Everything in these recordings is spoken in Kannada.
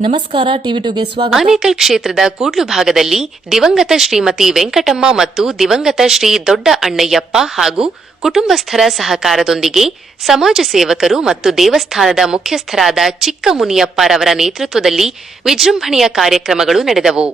ನಮಸ್ಕಾರ, ಟಿವಿ ಟುಗೆ ಸ್ವಾಗತ. ಆನೇಕಲ್ ಕ್ಷೇತ್ರದ ಕೂಡ್ಲು ಭಾಗದಲ್ಲಿ ದಿವಂಗತ ಶ್ರೀಮತಿ ವೆಂಕಟಮ್ಮ ಮತ್ತು ದಿವಂಗತ ಶ್ರೀ ದೊಡ್ಡ ಅಣ್ಣಯ್ಯಪ್ಪ ಹಾಗೂ ಕುಟುಂಬಸ್ಥರ ಸಹಕಾರದೊಂದಿಗೆ ಸಮಾಜ ಸೇವಕರು ಮತ್ತು ದೇವಸ್ಥಾನದ ಮುಖ್ಯಸ್ಥರಾದ ಚಿಕ್ಕ ಮುನಿಯಪ್ಪರವರ ನೇತೃತ್ವದಲ್ಲಿ ವಿಜೃಂಭಣೆಯ ಕಾರ್ಯಕ್ರಮಗಳು ನಡೆದವು.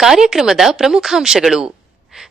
ಕಾರ್ಯಕ್ರಮದ ಪ್ರಮುಖಾಂಶಗಳು.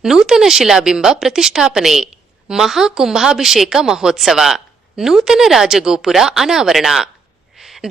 ನೂತನ ಶಿಲಾಬಿಂಬ ಪ್ರತಿಷ್ಠಾಪನೆ, ಮಹಾಕುಂಭಾಭಿಷೇಕ ಮಹೋತ್ಸವ, ನೂತನ ರಾಜಗೋಪುರ ಅನಾವರಣ,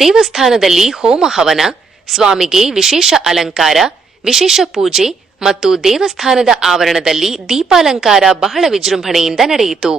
ದೇವಸ್ಥಾನದಲ್ಲಿ ಹೋಮ ಹವನ ಸ್ವಾಮಿಗೆ ವಿಶೇಷ ಅಲಂಕಾರ, ವಿಶೇಷ ಪೂಜೆ ಮತ್ತು ದೇವಸ್ಥಾನದ ಆವರಣದಲ್ಲಿ ದೀಪಾಲಂಕಾರ ಬಹಳ ವಿಜೃಂಭಣೆಯಿಂದ ನಡೆಯಿತು.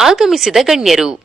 ಆಗಮಿಸಿದ ಗಣ್ಯರು.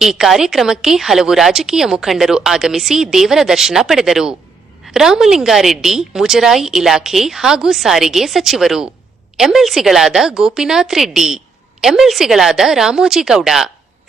ಈ ಕಾರ್ಯಕ್ರಮಕ್ಕೆ ಹಲವು ರಾಜಕೀಯ ಮುಖಂಡರು ಆಗಮಿಸಿ ದೇವರ ದರ್ಶನ ಪಡೆದರು. ರಾಮಲಿಂಗಾರೆಡ್ಡಿ, ಮುಜರಾಯಿ ಇಲಾಖೆ ಹಾಗೂ ಸಾರಿಗೆ ಸಚಿವರು. ಎಂಎಲ್ಸಿಗಳಾದ ಗೋಪಿನಾಥ್ ರೆಡ್ಡಿ, ಎಂಎಲ್ಸಿಗಳಾದ ರಾಮೋಜಿಗೌಡ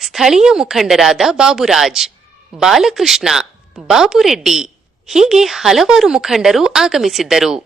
ಸ್ಥಳೀಯ ಮುಖಂಡರಾದ ಬಾಬುರಾಜ್, ಬಾಲಕೃಷ್ಣ, ಬಾಬುರೆಡ್ಡಿ ಹೀಗೆ ಹಲವಾರು ಮುಖಂಡರು ಆಗಮಿಸಿದ್ದರು.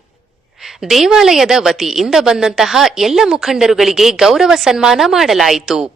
ದೇವಾಲಯದ ವತಿಯಿಂದ ಬಂದಂತಹ ಎಲ್ಲ ಮುಖಂಡರುಗಳಿಗೆ ಗೌರವ ಸನ್ಮಾನ ಮಾಡಲಾಯಿತು.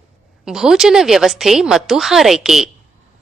ಭೋಜನ ವ್ಯವಸ್ಥೆ ಮತ್ತು ಹಾರೈಕೆ.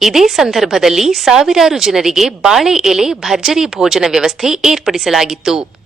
ಇದೇ ಸಂದರ್ಭದಲ್ಲಿ ಸಾವಿರಾರು ಜನರಿಗೆ ಬಾಳೆ ಎಲೆ ಭರ್ಜರಿ ಭೋಜನ ವ್ಯವಸ್ಥೆ ಏರ್ಪಡಿಸಲಾಗಿತ್ತು.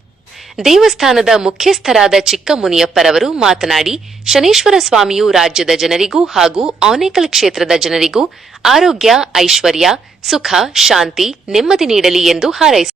ದೇವಸ್ಥಾನದ ಮುಖ್ಯಸ್ಥರಾದ ಚಿಕ್ಕಮುನಿಯಪ್ಪರವರು ಮಾತನಾಡಿ, ಶನೇಶ್ವರ ಸ್ವಾಮಿಯು ರಾಜ್ಯದ ಜನರಿಗೂ ಹಾಗೂ ಆನೇಕಲ್ ಕ್ಷೇತ್ರದ ಜನರಿಗೂ ಆರೋಗ್ಯ, ಐಶ್ವರ್ಯ, ಸುಖ, ಶಾಂತಿ ನೆಮ್ಮದಿ ನೀಡಲಿ ಎಂದು ಹಾರೈಸಿದರು.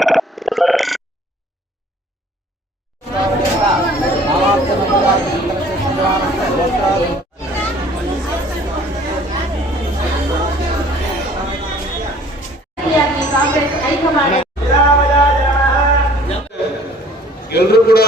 ಎಲ್ಲರೂ ಕೂಡ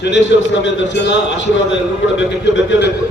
ಶನೇಶ್ವರ ಸ್ವಾಮಿಯ ದರ್ಶನ, ಆಶೀರ್ವಾದ ಎಲ್ಲರೂ ಕೂಡ ಬೇಕಕ್ಕೆ ಬೇಕೇ, ಬೇಕು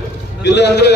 ಇಲ್ಲ ಅಂದ್ರೆ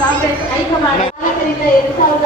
ಕಾಂಗ್ರೆಸ್ ಹೈಕಮಾಂಡ್ ನಾಲ್ಕರಿಂದ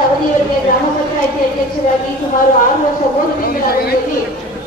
ಅವಧಿಯವರೆಗೆ ಗ್ರಾಮ ಪಂಚಾಯಿತಿ ಅಧ್ಯಕ್ಷರಾಗಿ ಸುಮಾರು ಆರು ವರ್ಷ ಮೂರು ತಿಂಗಳ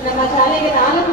ನಮ್ಮ ಶಾಲೆಗೆ ನಾಲ್ಕು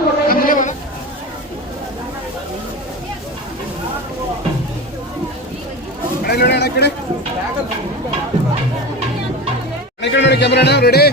ఇక్కడ కెమెరానా రెడీ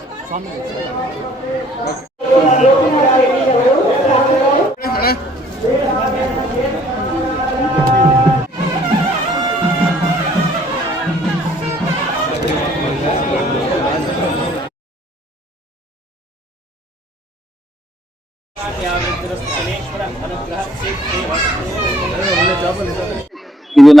ಇಲ್ಲಿನ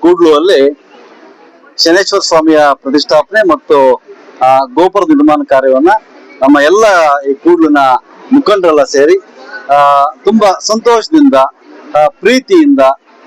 ಕೂಡ್ಲು ಅಲ್ಲಿ ಶನೇಶ್ವರ ಸ್ವಾಮಿಯ ಪ್ರತಿಷ್ಠಾಪನೆ ಮತ್ತು, ಆ, ಗೋಪುರ ನಿರ್ಮಾಣ ಕಾರ್ಯವನ್ನ ನಮ್ಮ ಎಲ್ಲ ಈ ಕೂಡ್ಲಿನ ಮುಖಂಡರೆಲ್ಲ ಸೇರಿ, ಆ, ತುಂಬಾ ಸಂತೋಷದಿಂದ ಪ್ರೀತಿಯಿಂದ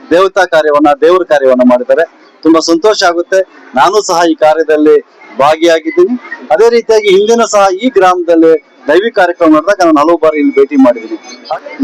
ದೇವತಾ ಕಾರ್ಯವನ್ನ, ದೇವರ ಕಾರ್ಯವನ್ನ ಮಾಡಿದ್ದಾರೆ. ತುಂಬಾ ಸಂತೋಷ ಆಗುತ್ತೆ. ನಾನು ಸಹ ಈ ಕಾರ್ಯದಲ್ಲಿ ಭಾಗಿಯಾಗಿದ್ದೀನಿ. ಅದೇ ರೀತಿಯಾಗಿ ಹಿಂದಿನ ಸಹ ಈ ಗ್ರಾಮದಲ್ಲಿ ದೈವಿಕ ಕಾರ್ಯಕ್ರಮ ನಡೆದಾಗ ನಾನು ಹಲವು ಬಾರಿ ಇಲ್ಲಿ ಭೇಟಿ ಮಾಡಿದ್ದೀನಿ.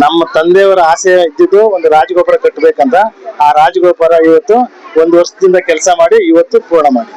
ನಮ್ಮ ತಂದೆಯವರ ಆಸೆ ಇದ್ದಿದ್ದು ಒಂದು ರಾಜಗೋಪುರ ಕಟ್ಟಬೇಕಂತ. ಆ ರಾಜಗೋಪುರ ಇವತ್ತು ಒಂದು ವರ್ಷದಿಂದ ಕೆಲಸ ಮಾಡಿ ಇವತ್ತು ಪೂರ್ಣ ಮಾಡಿ?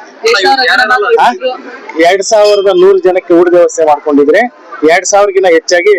ಎರಡ್ ಸಾವಿರದ ನೂರು ಜನಕ್ಕೆ ಊಟದ ವ್ಯವಸ್ಥೆ ಮಾಡ್ಕೊಂಡಿದ್ರೆ ಎರಡ್ ಸಾವಿರಗಿನ್ನ ಹೆಚ್ಚಾಗಿ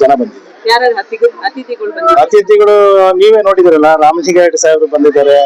ಜನ ಬಂದಿದ್ದಾರೆ. ಯಾರು ಅತಿಥಿಗಳು ಅತಿಥಿಗಳು ನೀವೇ ನೋಡಿದಿರಲ್ಲ ರಾಮಜಿ ಎರಡು ಸಾಹೇಬರು ಬಂದಿದ್ದಾರೆ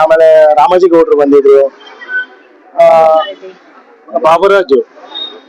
ಆಮೇಲೆ ರಾಮಜಿ ಗೌಡ್ರು ಬಂದಿದ್ರು ಆ, Baburaju.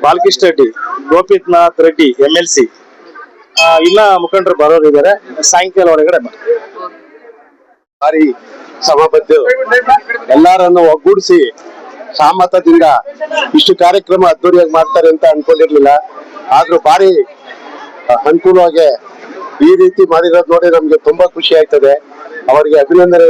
Balakrishna Reddy, Gopinath Reddy, M L C. ಇಲ್ಲ ಮುಖಂಡರು ಬರೋರಿದ್ದಾರೆ. ಸಾಯಂಕಾಲ ಒಳಗಡೆ ಸಭಾಪತಿ ಎಲ್ಲರನ್ನು ಒಗ್ಗೂಡಿಸಿ ಸಾಮತದಿಂದ ಇಷ್ಟು ಕಾರ್ಯಕ್ರಮ ಅದ್ದೂರಿಯಾಗಿ ಮಾಡ್ತಾರೆ ಅಂತ ಅನ್ಕೊಂಡಿರ್ಲಿಲ್ಲ. ಆದ್ರೂ ಬಾರಿ ಅನುಕೂಲವಾಗಿ ಈ ರೀತಿ ಮಾಡಿರೋದು ನೋಡಿ ನಮ್ಗೆ ತುಂಬಾ ಖುಷಿ ಆಯ್ತದೆ. ಅವರಿಗೆ ಅಭಿನಂದನೆ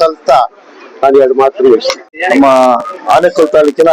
ಸಲ್ತಾ ನಾನು ಎರಡು ಮಾತು. ನಮ್ಮ ಆನೆಕಲ್ ತಾಲೂಕಿನ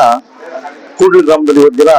ಕೂಡ್ಲು ಗ್ರಾಮದಲ್ಲಿ ಒಂದಿನ ದಿನ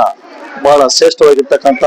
ಬಹಳ ಶ್ರೇಷ್ಠವಾಗಿರ್ತಕ್ಕಂಥ,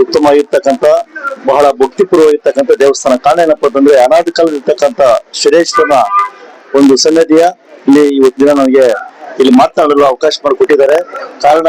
ಉತ್ತಮವಾಗಿರ್ತಕ್ಕಂಥ, ಬಹಳ ಭಕ್ತಿಪೂರ್ವವಾಗಿರ್ತಕ್ಕಂಥ ದೇವಸ್ಥಾನ. ಕಾರಣ ಏನಪ್ಪ ಅಂತಂದ್ರೆ ಅನಾದಿ ಕಾಲದಿರ್ತಕ್ಕಂಥ ಶ್ರೇಷ್ಠನ ಒಂದು ಸನ್ನಿಧಿಯ ಇಲ್ಲಿ ಇವತ್ತು ದಿನ ನನಗೆ ಇಲ್ಲಿ ಮಾತನಾಡಲು ಅವಕಾಶ ಮಾಡಿಕೊಟ್ಟಿದ್ದಾರೆ. ಕಾರಣ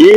ಈ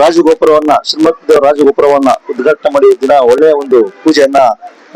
ರಾಜಗೋಪುರವನ್ನ ಶ್ರೀಮಂತ ರಾಜಗೋಪುರವನ್ನ ಉದ್ಘಾಟನೆ ಮಾಡಿ ದಿನ ಒಳ್ಳೆಯ ಒಂದು ಪೂಜೆಯನ್ನ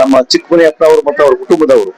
ನಮ್ಮ ಚಿಕ್ಕಮನಿಯಪ್ಪನವರು ಮತ್ತು ಅವರ ಕುಟುಂಬದವರು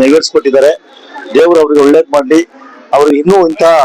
ನೆರವೇರಿಸಿಕೊಟ್ಟಿದ್ದಾರೆ. ದೇವರು ಅವರಿಗೆ ಒಳ್ಳೇದ್ ಮಾಡ್ಲಿ. ಅವ್ರಿಗೆ ಇನ್ನೂ ಇಂತಹ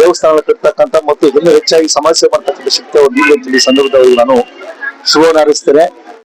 ದೇವಸ್ಥಾನ ಕಟ್ಟತಕ್ಕಂತ ಮತ್ತು ಇನ್ನೂ ಹೆಚ್ಚಾಗಿ ಸಮಸ್ಯೆ ಬರ್ತಕ್ಕಂಥ ಶಕ್ತಿ ಅವರು ಸಂದರ್ಭದಲ್ಲಿ ನಾನು ಶುಭ ಹಾರೈಸ್ತೇನೆ.